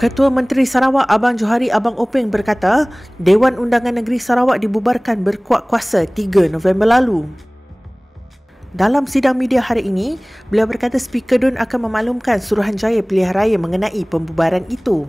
Ketua Menteri Sarawak Abang Johari Abang Openg berkata, Dewan Undangan Negeri Sarawak dibubarkan berkuat kuasa 3 November lalu. Dalam sidang media hari ini, beliau berkata Speaker Dun akan memaklumkan Suruhanjaya Pilihan Raya mengenai pembubaran itu.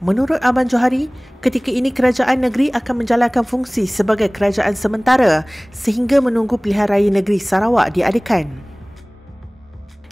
Menurut Abang Johari, ketika ini kerajaan negeri akan menjalankan fungsi sebagai kerajaan sementara sehingga menunggu pilihan raya negeri Sarawak diadakan.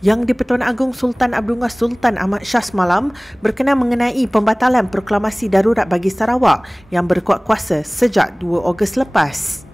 Yang di-Pertuan Agong Sultan Abdullah Sultan Ahmad Shah semalam berkenaan mengenai pembatalan proklamasi darurat bagi Sarawak yang berkuat kuasa sejak 2 Ogos lepas.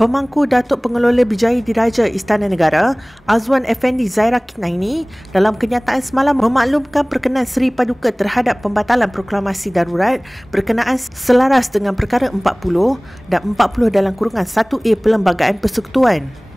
Pemangku Datuk Pengelola Bijaya Diraja Istana Negara, Azwan Effendi Zaira Kinaini, dalam kenyataan semalam memaklumkan perkenaan Seri Paduka terhadap pembatalan proklamasi darurat berkenaan selaras dengan perkara 40 dan 40 dalam kurungan 1A Perlembagaan Persekutuan.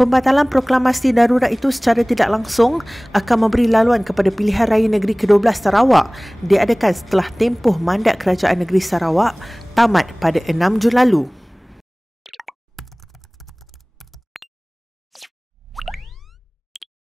Pembatalan proklamasi darurat itu secara tidak langsung akan memberi laluan kepada pilihan raya negeri ke-12 Sarawak diadakan setelah tempoh mandat kerajaan negeri Sarawak tamat pada 6 Jun lalu.